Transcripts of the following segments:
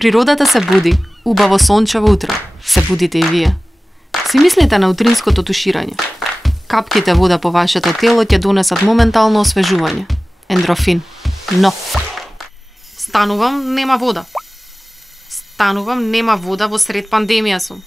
Природата се буди, убаво сончево утро. Се будите и вие. Си мислите на утринското туширање. Капките вода по вашето тело ќе донесат моментално освежување. Ендрофин. Но. Станувам, нема вода. Станувам, нема вода во сред пандемија сум.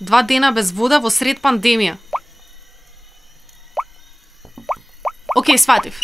Два дена без вода во сред пандемија. Океј, сватив.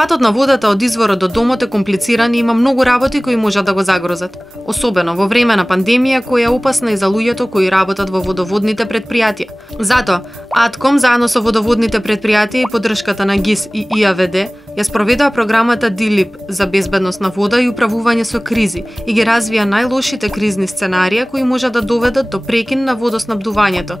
Патот на водата од изворот до домот е комплициран и има многу работи кои можат да го загрозат, особено во време на пандемија која е опасна и за луѓето кои работат во водоводните предпријатија. Затоа, Атком заедно со водоводните предпријатија и поддршката на ГИС и ИАВД ја спроведува програмата ДИЛИП за безбедност на вода и управување со кризи и ги развија најлошите кризни сценарија кои можат да доведат до прекин на водоснабдувањето,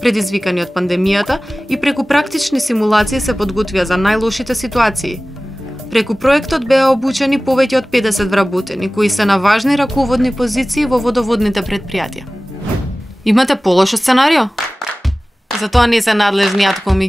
предизвикани од пандемијата и преку практични симулации се подготвија за најлошите ситуации. Преку проектот беа обучени повеќе од 50 вработени, кои се на важни раководни позиции во водоводните предпријатија. Имате полошо сценарио? За тоа не се надлежни Атком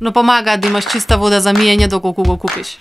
но помагаат да имаш чиста вода за миење доколку го купиш.